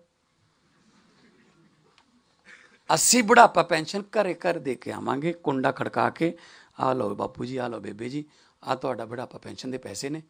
ਅਸੀਂ ਬੁਢਾਪਾ ਪੈਨਸ਼ਨ ਘਰੇ ਘਰ ਦੇ ਕੇ ਆਵਾਂਗੇ, ਕੁੰਡਾ ਖੜਕਾ ਕੇ ਆ ਲਓ ਬਾਪੂ ਜੀ ਆ ਲਓ ਬੇਬੇ ਜੀ ਆ ਤੁਹਾਡਾ ਬੁਢਾਪਾ ਪੈਨਸ਼ਨ ਦੇ ਪੈਸੇ ਨੇ।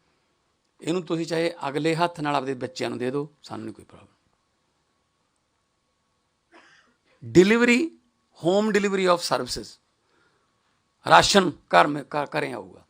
ਇਹਨੂੰ ਤੁਸੀਂ ਚਾਹੇ ਅਗਲੇ ਹੱਥ ਨਾਲ ਆਪਦੇ ਬੱਚਿਆਂ ਨੂੰ ਦੇ ਦਿਓ, ਸਾਨੂੰ ਨਹੀਂ ਕੋਈ problem delivery home delivery of services ration ਘਰ ਮੇ, ਘਰ- ਆਊਗਾ।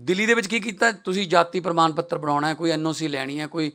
ਦਿੱਲੀ ਦੇ ਵਿੱਚ ਕੀ ਕੀਤਾ? ਤੁਸੀਂ ਜਾਤੀ ਪ੍ਰਮਾਣ ਪੱਤਰ ਬਣਾਉਣਾ ਹੈ, ਕੋਈ ਐਨਓਸੀ ਲੈਣੀ ਹੈ, ਕੋਈ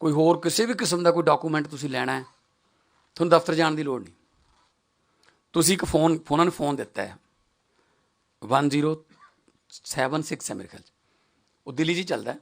ਕੋਈ ਹੋਰ ਕਿਸੇ ਵੀ ਕਿਸਮ ਦਾ ਕੋਈ ਡਾਕੂਮੈਂਟ ਤੁਸੀਂ ਲੈਣਾ ਹੈ ਤੁਹਾਨੂੰ ਦਫ਼ਤਰ ਜਾਣ ਦੀ ਲੋੜ ਨਹੀਂ। ਤੁਸੀਂ ਇੱਕ ਫੋਨ ਉਹਨਾਂ ਨੂੰ ਫੋਨ ਦਿੱਤਾ ਹੈ। 1076 ਹੈ ਮੇਰੇ ਖਿਆਲ 'ਚ। ਉਹ ਦਿੱਲੀ 'ਚ ਹੀ। ਚੱਲਦਾ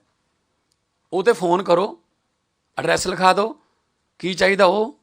ਉਹ ਤੇ ਫੋਨ ਕਰੋ ਐਡਰੈਸ ਲਿਖਾ ਦਿਓ ਕੀ ਚਾਹੀਦਾ ਉਹ।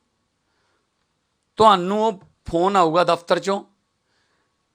ਤੁਹਾਨੂੰ ਉਹ ਫੋਨ ਆਊਗਾ ਦਫ਼ਤਰ ਚੋਂ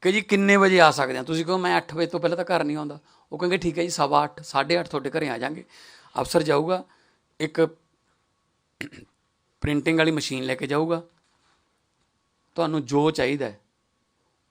ਕਿ ਜੀ ਕਿੰਨੇ ਵਜੇ ਆ ਸਕਦੇ ਆ। ਤੁਸੀਂ ਕਹੋ ਮੈਂ 8 ਵਜੇ ਤੋਂ ਪਹਿਲਾਂ ਤਾਂ ਘਰ ਨਹੀਂ ਆਉਂਦਾ। ਉਹ ਕਹਿੰਗੇ ਠੀਕ ਹੈ ਜੀ ਸਵਾ ਅੱਠ, ਸਾਢੇ 8:30 ਤੁਹਾਡੇ ਘਰੇ ਆ ਜਾਾਂਗੇ। ਅਫਸਰ ਜਾਊਗਾ ਇੱਕ ਪ੍ਰਿੰਟਿੰਗ ਵਾਲੀ ਮਸ਼ੀਨ ਲੈ ਕੇ ਜਾਊਗਾ। ਤੁਹਾਨੂੰ ਜੋ ਚਾਹੀਦਾ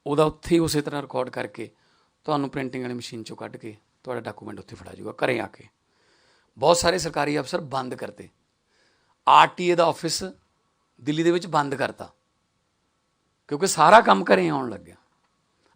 ਉਹਦਾ ਉੱਥੇ ਹੀ ਉਸੇ ਤਰ੍ਹਾਂ ਰਿਕਾਰਡ ਕਰਕੇ ਤੁਹਾਨੂੰ ਪ੍ਰਿੰਟਿੰਗ ਵਾਲੀ ਮਸ਼ੀਨ ਚੋਂ ਕੱਢ ਕੇ ਤੁਹਾਡਾ ਡਾਕੂਮੈਂਟ ਉੱਥੇ ਫੜਾ ਜਾਊਗਾ, ਘਰੇ ਆ ਕੇ। ਬਹੁਤ ਸਾਰੇ ਸਰਕਾਰੀ ਅਫਸਰ ਬੰਦ ਕਰਤੇ। ਆਰਟੀਏ ਦਾ ਆਫਿਸ ਦਿੱਲੀ ਦੇ ਵਿੱਚ ਬੰਦ ਕਰਤਾ। ਕਿਉਂਕਿ ਸਾਰਾ ਕੰਮ ਘਰੇ ਆਉਣ ਲੱਗਿਆ।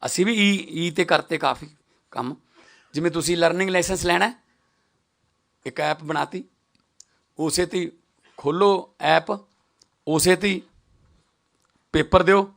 ਅਸੀਂ ਵੀ ਈ ਈ ਤੇ ਕਰਤੇ ਕਾਫੀ ਕੰਮ। ਜਿਵੇਂ ਤੁਸੀਂ ਲਰਨਿੰਗ ਲਾਇਸੈਂਸ ਲੈਣਾ ਇੱਕ ਐਪ ਬਣਾਤੀ। ਉਸੇ ਤੇ ਖੋਲੋ ਐਪ, ਉਸੇ ਤੇ ਪੇਪਰ ਦਿਓ,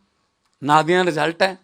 ਨਾ ਦੀਆਂ ਰਿਜ਼ਲਟ ਹੈ।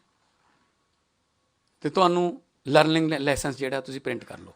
ਤੇ ਤੁਹਾਨੂੰ ਲਰਨਿੰਗ ਲਾਇਸੈਂਸ ਜਿਹੜਾ ਤੁਸੀਂ ਪ੍ਰਿੰਟ ਕਰ ਲਓ।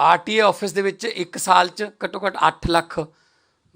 ਆਰਟੀਏ ਆਫਿਸ ਦੇ ਵਿੱਚ 1 ਸਾਲ ਚ ਘੱਟੋ ਘੱਟ 8 ਲੱਖ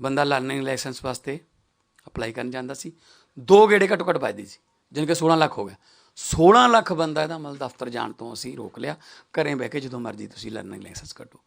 ਬੰਦਾ ਲਰਨਿੰਗ ਲਾਇਸੈਂਸ ਵਾਸਤੇ ਅਪਲਾਈ ਕਰਨ ਜਾਂਦਾ ਸੀ। ਦੋ ਗੇੜੇ ਘੱਟੋ ਘੱਟ ਵੱਜਦੀ ਸੀ ਜਿਨ ਕਿ 16 ਲੱਖ ਹੋ ਗਿਆ। 16 ਲੱਖ ਬੰਦਾ ਇਹਦਾ ਮਤਲਬ ਦਫ਼ਤਰ ਜਾਣ ਤੋਂ ਅਸੀਂ ਰੋਕ ਲਿਆ। ਘਰੇ ਬਹਿ ਕੇ ਜਦੋਂ ਮਰਜ਼ੀ ਤੁਸੀਂ ਲਰਨਿੰਗ ਲਾਇਸੈਂਸ ਕੱਢੋ।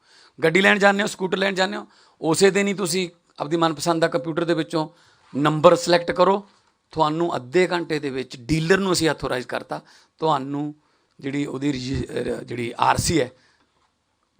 ਗੱਡੀ ਲੈਣ ਜਾਂਦੇ ਹੋ, ਸਕੂਟਰ ਲੈਣ ਜਾਂਦੇ ਹੋ, ਉਸੇ ਦਿਨ ਹੀ ਤੁਸੀਂ ਆਪਦੀ ਮਨਪਸੰਦ ਦਾ ਕੰਪਿਊਟਰ ਦੇ ਵਿੱਚੋਂ ਨੰਬਰ ਸਿਲੈਕਟ ਕਰੋ। ਤੁਹਾਨੂੰ ਅੱਧੇ ਘੰਟੇ ਦੇ ਵਿੱਚ ਡੀਲਰ ਨੂੰ ਅਸੀਂ ਅਥੋਰਾਈਜ਼ ਕਰਤਾ। ਤੁਹਾਨੂੰ ਜਿਹੜੀ ਉਹਦੀ ਰਜਿ- ਅਹ, ਜਿਹੜੀ ਆਰਸੀ ਹੈ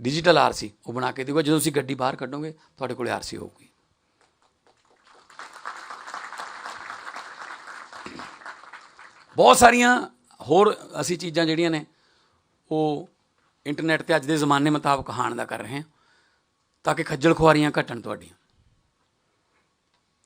ਡਿਜੀਟਲ ਆਰਸੀ ਉਹ ਬਣਾ ਕੇ ਦੇਊਗਾ ਜਦੋਂ ਤੁਸੀਂ ਗੱਡੀ ਬਾਹਰ ਕੱਢੋਗੇ, ਤੁਹਾਡੇ ਕੋਲੇ ਆਰਸੀ ਹੋਊਗੀ। ਬਹੁਤ ਸਾਰੀਆਂ ਹੋਰ ਅਸੀਂ ਚੀਜ਼ਾਂ ਜਿਹੜੀਆਂ ਨੇ, ਉਹ ਇੰਟਰਨੈਟ ਤੇ ਅੱਜ ਦੇ ਜ਼ਮਾਨੇ ਮੁਤਾਬਕ ਹਾਣ ਦਾ ਕਰ ਰਹੇ ਹਾਂ, ਤਾਂ ਕਿ ਖੱਜਲ ਖੁਆਰੀਆਂ ਘਟਣ ਤੁਹਾਡੀਆਂ,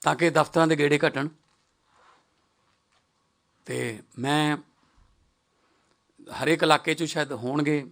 ਤਾਂ ਕਿ ਦਫ਼ਤਰਾਂ ਦੇ ਗੇੜੇ ਘਟਣ। ਤੇ ਮੈਂ ਹਰੇਕ ਇਲਾਕੇ 'ਚ ਸ਼ਾਇਦ ਹੋਣਗੇ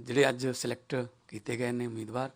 ਜਿਹੜੇ ਅੱਜ ਸਿਲੈਕਟ ਕੀਤੇ ਗਏ ਨੇ ਉਮੀਦਵਾਰ।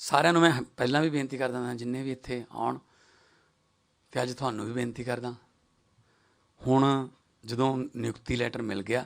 ਸਾਰਿਆਂ ਨੂੰ ਮੈਂ ਪਹਿਲਾਂ ਵੀ ਬੇਨਤੀ ਕਰਦਾ ਹਾਂ, ਜਿੰਨੇ ਵੀ ਇੱਥੇ ਆਉਣ, ਤੇ ਅੱਜ ਤੁਹਾਨੂੰ ਵੀ ਬੇਨਤੀ ਕਰਦਾ। ਹੁਣ ਜਦੋਂ ਨਿਯੁਕਤੀ ਲੈਟਰ ਮਿਲ ਗਿਆ,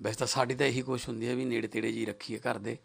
ਵੈਸੇ ਤਾਂ ਸਾਡੀ ਤਾਂ ਇਹੀ ਕੋਸ਼ਿਸ਼ ਹੁੰਦੀ ਹੈ ਵੀ ਨੇੜੇ ਤੇੜੇ ਜੀ ਰੱਖੀਏ ਘਰ ਦੇ,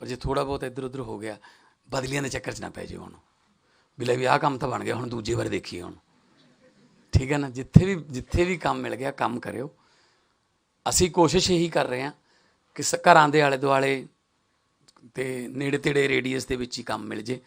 ਪਰ ਜੇ ਥੋੜਾ ਬਹੁਤ ਇੱਧਰ ਉੱਧਰ ਹੋ ਗਿਆ, ਬਦਲੀਆਂ ਦੇ ਚੱਕਰ 'ਚ ਨਾ ਪੈ ਜਾਓ ਹੁਣ। ਵੀ ਲੈ ਵੀ ਆਹ ਕੰਮ ਤਾਂ ਬਣ ਗਿਆ, ਹੁਣ ਦੂਜੀ ਵਾਰ ਦੇਖੀਏ ਹੁਣ। ਠੀਕ ਹੈ ਨਾ? ਜਿੱਥੇ ਵੀ ਜਿੱਥੇ ਵੀ ਕੰਮ ਮਿਲ ਗਿਆ, ਕੰਮ ਕਰਿਓ। ਅਸੀਂ ਕੋਸ਼ਿਸ਼ ਇਹੀ ਕਰ ਰਹੇ ਹਾਂ ਕਿ ਘਰਾਂ ਦੇ ਆਲੇ ਦੁਆਲੇ ਤੇ ਨੇੜੇ ਤੇੜੇ ਰੇਡੀਅਸ ਦੇ ਵਿੱਚ ਹੀ ਕੰਮ ਮਿਲ ਜੇ,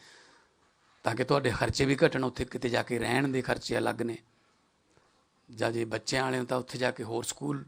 ਤਾਂ ਕਿ ਤੁਹਾਡੇ ਖਰਚੇ ਵੀ ਘਟਣ, ਉੱਥੇ ਕਿਤੇ ਜਾ ਕੇ ਰਹਿਣ ਦੇ ਖਰਚੇ ਅਲੱਗ ਨੇ। ਜਾਂ ਜੇ ਬੱਚਿਆਂ ਵਾਲੇ ਹੋ ਤਾਂ ਉੱਥੇ ਜਾ ਕੇ ਹੋਰ ਸਕੂਲ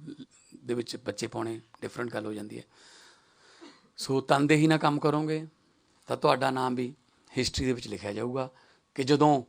ਦੇ ਵਿੱਚ ਬੱਚੇ ਪਾਉਣੇ ਡਿਫਰੈਂਟ ਗੱਲ ਹੋ ਜਾਂਦੀ ਹੈ। ਸੋ ਤਨਦੇਹੀ ਨਾਲ ਕੰਮ ਕਰੋਗੇ ਤਾਂ ਤੁਹਾਡਾ ਨਾਮ ਵੀ ਹਿਸਟਰੀ ਦੇ ਵਿੱਚ ਲਿਖਿਆ ਜਾਊਗਾ ਕਿ ਜਦੋਂ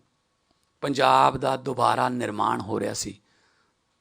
ਪੰਜਾਬ ਦਾ ਦੁਬਾਰਾ ਨਿਰਮਾਣ ਹੋ ਰਿਹਾ ਸੀ,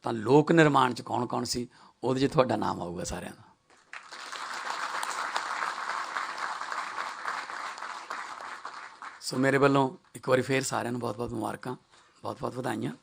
ਤਾਂ ਲੋਕ ਨਿਰਮਾਣ ਚ ਕੌਣ-ਕੌਣ ਸੀ, ਉਹਦੇ 'ਚ ਤੁਹਾਡਾ ਨਾਮ ਆਊਗਾ ਸਾਰਿਆਂ ਦਾ। ਸੋ ਮੇਰੇ ਵੱਲੋਂ ਇੱਕ ਵਾਰੀ ਫੇਰ ਸਾਰਿਆਂ ਨੂੰ ਬਹੁਤ-ਬਹੁਤ ਮੁਬਾਰਕਾਂ, ਬਹੁਤ-ਬਹੁਤ ਵਧਾਈਆਂ।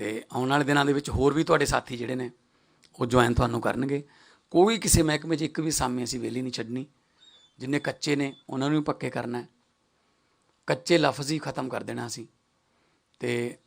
ਤੇ ਆਉਣ ਵਾਲੇ ਦਿਨਾਂ ਦੇ ਵਿੱਚ ਹੋਰ ਵੀ ਤੁਹਾਡੇ ਸਾਥੀ ਜਿਹੜੇ ਨੇ, ਉਹ ਜੁਆਇਨ ਤੁਹਾਨੂੰ ਕਰਨਗੇ। ਕੋਈ ਕਿਸੇ ਮਹਿਕਮੇ 'ਚ ਇੱਕ ਵੀ ਸਾਮੀ ਅਸੀਂ ਵੇਲੀ ਨਹੀਂ ਛੱਡਣੀ। ਜਿੰਨੇ ਕੱਚੇ ਨੇ, ਉਹਨਾਂ ਨੂੰ ਵੀ ਪੱਕੇ ਕਰਨਾ ਹੈ। ਕੱਚੇ ਲਫ਼ਜ਼ ਹੀ ਖਤਮ ਕਰ ਦੇਣਾ ਅਸੀਂ। ਤੇ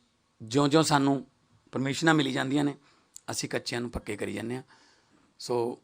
ਜਿਉਂ-ਜਿਉਂ ਸਾਨੂੰ ਪਰਮਿਸ਼ਨਾਂ ਮਿਲੀ ਜਾਂਦੀਆਂ ਨੇ, ਅਸੀਂ ਕੱਚਿਆਂ ਨੂੰ ਪੱਕੇ ਕਰੀ ਜਾਂਦੇ ਆ ਸੋ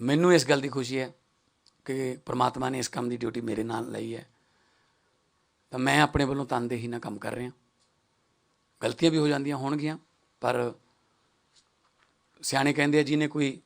ਮੈਨੂੰ ਇਸ ਗੱਲ ਦੀ ਖੁਸ਼ੀ ਹੈ ਕਿ ਪ੍ਰਮਾਤਮਾ ਨੇ ਇਸ ਕੰਮ ਦੀ ਡਿਊਟੀ ਮੇਰੇ ਨਾਲ ਲਈ ਹੈ। ਤਾਂ ਮੈਂ ਆਪਣੇ ਵੱਲੋਂ ਤਨਦੇਹੀ ਨਾਲ ਕੰਮ ਕਰ ਰਿਹਾ। ਗਲਤੀਆਂ ਵੀ ਹੋ ਜਾਂਦੀਆਂ ਹੋਣਗੀਆਂ, ਪਰ ਸਿਆਣੇ ਕਹਿੰਦੇ ਆ, ਜਿਹਨੇ ਕੋਈ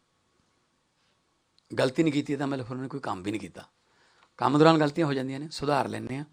ਗਲਤੀ ਨਹੀਂ ਕੀਤੀ, ਤਾਂ ਮਤਲਬ ਫਿਰ ਉਹਨੇ ਕੋਈ ਕੰਮ ਵੀ ਨਹੀਂ ਕੀਤਾ। ਕੰਮ ਦੌਰਾਨ ਗਲਤੀਆਂ ਹੋ ਜਾਂਦੀਆਂ ਨੇ, ਸੁਧਾਰ ਲੈਂਦੇ ਆ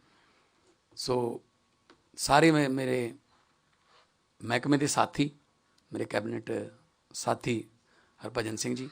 ਸੋ ਸਾਰੇ ਮੇ- ਮੇਰੇ ਮਹਿਕਮੇ ਦੇ ਸਾਥੀ, ਮੇਰੇ ਕੈਬਨਿਟ ਸਾਥੀ ਹਰਭਜਨ ਸਿੰਘ ਜੀ,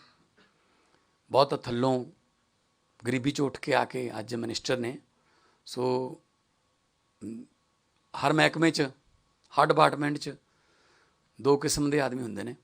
ਬਹੁਤ ਥੱਲੋਂ ਗਰੀਬੀ 'ਚੋਂ ਉੱਠ ਕੇ ਆ ਕੇ ਅੱਜ ਮਿਨਿਸਟਰ ਨੇ। ਸੋ ਹਰ ਮਹਿਕਮੇ ਚ ਹਰ ਡਿਪਾਰਟਮੈਂਟ ਚ ਦੋ ਕਿਸਮ ਦੇ ਆਦਮੀ ਹੁੰਦੇ ਨੇ।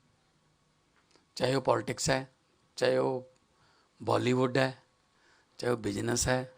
ਚਾਹੇ ਉਹ ਪੋਲਿਟਿਕਸ ਹੈ, ਚਾਹੇ ਉਹ ਬਾਲੀਵੁੱਡ ਹੈ, ਚਾਹੇ ਉਹ ਬਿਜ਼ਨਸ ਹੈ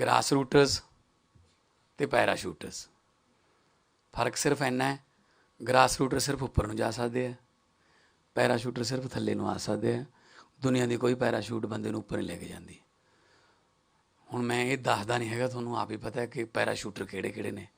ਗ੍ਰਾਸ ਰੂਟਰਸ ਤੇ ਪੈਰਾਸ਼ੂਟਰਸ ਫ਼ਰਕ ਸਿਰਫ ਇੰਨਾ ਹੈ ਗ੍ਰਾਸ ਰੂਟਰ ਸਿਰਫ ਉੱਪਰ ਨੂੰ ਜਾ ਸਕਦੇ ਆ ਪੈਰਾਸ਼ੂਟਰ ਸਿਰਫ ਥੱਲੇ ਨੂੰ ਆ ਸਕਦੇ ਆ। ਦੁਨੀਆ ਦੀ ਕੋਈ ਪੈਰਾਸ਼ੂਟ ਬੰਦੇ ਨੂੰ ਉੱਪਰ ਨਹੀਂ ਲੈ ਕੇ ਜਾਂਦੀ। ਹੁਣ ਮੈਂ ਇਹ ਦੱਸਦਾ ਨਹੀਂ ਹੈਗਾ, ਤੁਹਾਨੂੰ ਆਪ ਹੀ ਪਤਾ ਹੈ ਕਿ ਪੈਰਾਸ਼ੂਟਰ ਕਿਹੜੇ ਕਿਹੜੇ ਨੇ।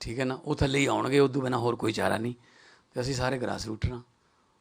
ਠੀਕ ਹੈ ਨਾ? ਉਹ ਥੱਲੇ ਹੀ ਆਉਣਗੇ ਉਦੋਂ ਬਿਨਾ ਹੋਰ ਕੋਈ ਚਾਰਾ ਨਹੀਂ। ਤੇ ਅਸੀਂ ਸਾਰੇ ਗ੍ਰਾਸ ਰੂਟਰ ਹਾਂ।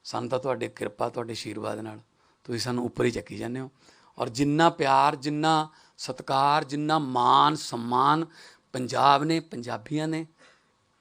ਸਾਨੂੰ ਤਾਂ ਤੁਹਾਡੇ ਕਿਰਪਾ, ਤੁਹਾਡੇ ਆਸ਼ੀਰਵਾਦ ਨਾਲ ਤੁਸੀਂ ਸਾਨੂੰ ਉੱਪਰ ਹੀ ਚੱਕੀ ਜਾਂਦੇ ਹੋ। ਔਰ ਜਿੰਨਾ ਪਿਆਰ, ਜਿੰਨਾ ਸਤਿਕਾਰ, ਜਿੰਨਾ ਮਾਨ ਸਨਮਾਨ ਪੰਜਾਬ ਨੇ, ਪੰਜਾਬੀਆਂ ਨੇ,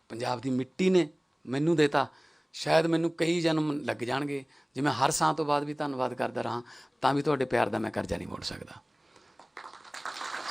ਪੰਜਾਬ ਦੀ ਮਿੱਟੀ ਨੇ ਮੈਨੂੰ ਦੇਤਾ, ਸ਼ਾਇਦ ਮੈਨੂੰ ਕਈ ਜਨਮ ਲੱਗ ਜਾਣਗੇ। ਜੇ ਮੈਂ ਹਰ ਸਾਹ ਤੋਂ ਬਾਅਦ ਵੀ ਧੰਨਵਾਦ ਕਰਦਾ ਰਹਾ, ਤਾਂ ਵੀ ਤੁਹਾਡੇ ਪਿਆਰ ਦਾ ਮੈਂ ਕਰਜ਼ਾ ਨਹੀਂ ਮੋੜ ਸਕਦਾ।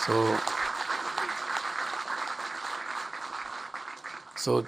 ਸੋ ਸੋ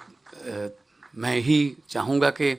ਮੈਂ ਇਹੀ ਚਾਹੂੰਗਾ ਕਿ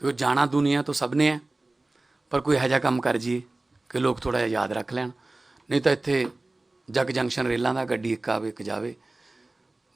ਉਹ ਜਾਣਾ ਦੁਨੀਆ ਤੋਂ ਸਭ ਨੇ ਹੈ, ਪਰ ਕੋਈ ਇਹੋ ਜਿਹਾ ਕੰਮ ਕਰ ਜੀ ਕਿ ਲੋਕ ਥੋੜਾ ਜਿਹਾ ਯਾਦ ਰੱਖ ਲੈਣ। ਨਹੀਂ ਤਾਂ ਇੱਥੇ ਜਗ ਜੰਕਸ਼ਨ ਰੇਲਾਂ ਦਾ ਗੱਡੀ ਇੱਕ ਆਵੇ, ਇੱਕ ਜਾਵੇ।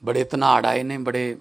ਬੜੇ ਧਨਾੜ ਆਏ ਨੇ, ਬੜੇ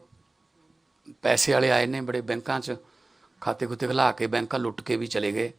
ਪੈਸੇ ਵਾਲੇ ਆਏ ਨੇ, ਬੜੇ ਬੈਂਕਾਂ 'ਚ ਖਾਤੇ ਖੁੱਤੇ ਖਲਾ ਕੇ ਬੈਂਕਾਂ ਲੁੱਟ ਕੇ ਵੀ ਚਲੇ ਗਏ।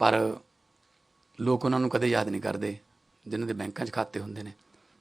ਪਰ ਲੋਕ ਉਹਨਾਂ ਨੂੰ ਕਦੇ ਯਾਦ ਨਹੀਂ ਕਰਦੇ, ਜਿਨ੍ਹਾਂ ਦੇ ਬੈਂਕਾਂ 'ਚ ਖਾਤੇ ਹੁੰਦੇ ਨੇ,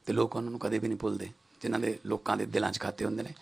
ਤੇ ਲੋਕ ਉਹਨਾਂ ਨੂੰ ਕਦੇ ਵੀ ਨਹੀਂ ਭੁੱਲਦੇ। ਜਿਨ੍ਹਾਂ ਦੇ ਲੋਕਾਂ ਦੇ ਦਿਲਾਂ 'ਚ ਖਾਤੇ ਹੁੰਦੇ ਨੇ।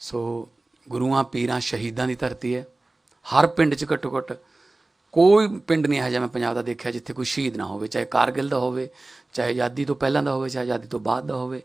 ਸੋ ਗੁਰੂਆਂ, ਪੀਰਾਂ, ਸ਼ਹੀਦਾਂ ਦੀ ਧਰਤੀ ਹੈ। ਹਰ ਪਿੰਡ 'ਚ ਘੱਟੋ ਘੱਟ ਕੋਈ ਪਿੰਡ ਨਹੀਂ ਇਹੋ ਜਿਹਾ ਮੈਂ ਪੰਜਾਬ ਦਾ ਦੇਖਿਆ ਜਿੱਥੇ ਕੋਈ ਸ਼ਹੀਦ ਨਾ ਹੋਵੇ, ਚਾਹੇ ਕਾਰਗਿਲ ਦਾ ਹੋਵੇ, ਚਾਹੇ ਆਜ਼ਾਦੀ ਤੋਂ ਪਹਿਲਾਂ ਦਾ ਹੋਵੇ, ਚਾਹੇ ਆਜ਼ਾਦੀ ਤੋਂ ਬਾਅਦ ਦਾ ਹੋਵੇ।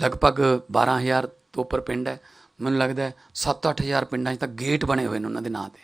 ਲਗਭਗ 12000 ਤੋਂ ਉੱਪਰ ਪਿੰਡ ਹੈ। ਮੈਨੂੰ ਲੱਗਦਾ ਹੈ 7-8000 ਪਿੰਡਾਂ 'ਚ ਤਾਂ ਗੇਟ ਬਣੇ ਹੋਏ ਨੇ ਉਹਨਾਂ ਦੇ ਨਾਂ ਤੇ।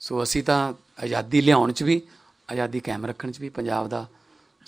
ਸੋ ਅਸੀਂ ਤਾਂ ਆਜ਼ਾਦੀ ਲਿਆਉਣ 'ਚ ਵੀ, ਆਜ਼ਾਦੀ ਕਾਇਮ ਰੱਖਣ 'ਚ ਵੀ ਪੰਜਾਬ ਦਾ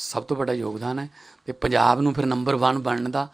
ਸਭ ਤੋਂ ਵੱਡਾ ਯੋਗਦਾਨ ਹੈ ਤੇ ਪੰਜਾਬ ਨੂੰ ਫਿਰ ਨੰਬਰ 1 ਬਣਨ ਦਾ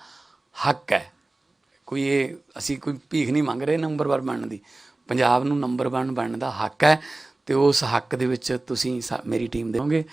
ਹੱਕ ਹੈ। ਕੋਈ ਇਹ ਅਸੀਂ ਕੋਈ ਭੀਖ ਨਹੀਂ ਮੰਗ ਰਹੇ ਨੰਬਰ 1 ਬਣਨ ਦੀ। ਪੰਜਾਬ ਨੂੰ ਨੰਬਰ 1 ਬਣਨ ਦਾ ਹੱਕ ਹੈ ਤੇ ਉਸ ਹੱਕ ਦੇ ਵਿੱਚ ਤੁਸੀਂ ਸਾ- ਮੇਰੀ ਟੀਮ ਦੇਵੋਗੇ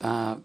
ਤਾਂ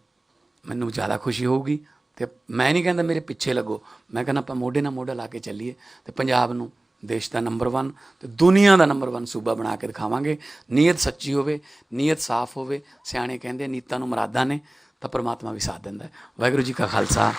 ਮੈਨੂੰ ਜ਼ਿਆਦਾ ਖੁਸ਼ੀ ਹੋਊਗੀ ਤੇ ਮੈਂ ਨਹੀਂ ਕਹਿੰਦਾ ਮੇਰੇ ਪਿੱਛੇ ਲੱਗੋ। ਮੈਂ ਕਹਿੰਦਾ ਆਪਾਂ ਮੋਢੇ ਨਾਲ ਮੋਢਾ ਲਾ ਕੇ ਚੱਲੀਏ ਤੇ ਪੰਜਾਬ ਨੂੰ ਦੇਸ਼ ਦਾ ਨੰਬਰ 1 ਤੇ ਦੁਨੀਆ ਦਾ ਨੰਬਰ 1 ਸੂਬਾ ਬਣਾ ਕੇ ਦਿਖਾਵਾਂਗੇ। ਨੀਅਤ ਸੱਚੀ ਹੋਵੇ, ਨੀਅਤ ਸਾਫ਼ ਹੋਵੇ। ਸਿਆਣੇ ਕਹਿੰਦੇ ਨੀਤਾਂ ਨੂੰ ਮਰਾਦਾਂ ਨੇ। ਤਾਂ ਪਰਮਾਤਮਾ ਵੀ ਸਾਥ ਦਿੰਦਾ ਵਾਹਿਗੁਰੂ ਜੀ ਕਾ ਖਾਲਸਾ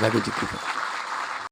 ਵਾਹਿਗੁਰੂ ਜੀ ਕੀ ਫਤਿਹ।